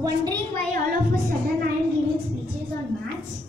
wondering why all of a sudden I am giving speeches on maths?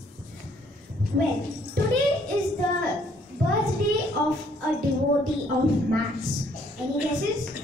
Well, today is the birthday of a devotee of maths. Any guesses?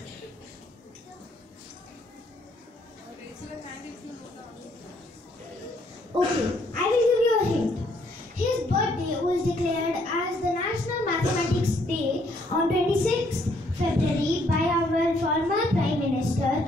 Okay, I will give you a hint. His birthday was declared as the National Mathematics Day on 26th February by our former Prime Minister,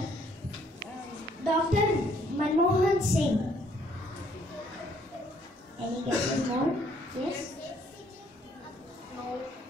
Yes?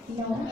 No.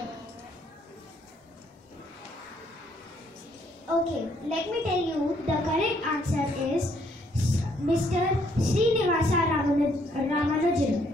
Okay, let me tell you the correct answer is Mr. Srinivasa Ramanu- Ramanujan.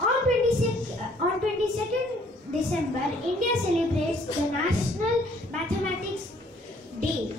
On 22nd, on 22nd December, India celebrates the National Mathematics Day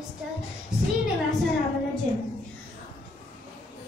Mr. Srinivasa Ramanujan.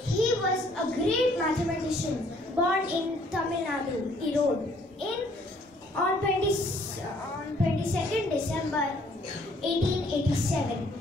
He was a great mathematician born in Tamil Nadu, Erode, in on 20, on 22nd December 1887.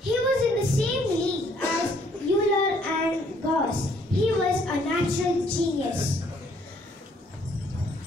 He was in the same league as Euler and Gauss. He was a natural genius.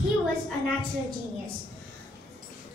He was a natural genius.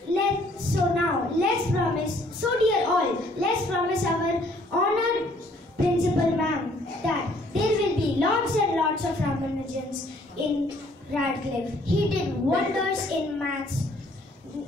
Let so now let's promise. So dear all, let's promise our honored principal ma'am that there will be lots and lots of Ramanujans in Radcliffe. He did wonders in maths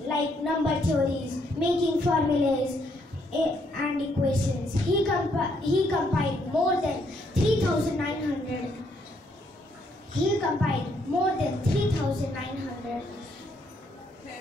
like number theories, making formulas eh, and equations. He, compi- he compiled more than 3,900. He compiled more than 3,900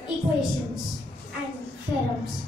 equations and theorems.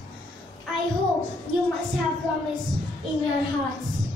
I hope you must have promised in your hearts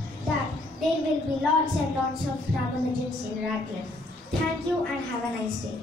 there will be lots and lots of Ramanujans in Radcliffe. Thank you and have a nice day.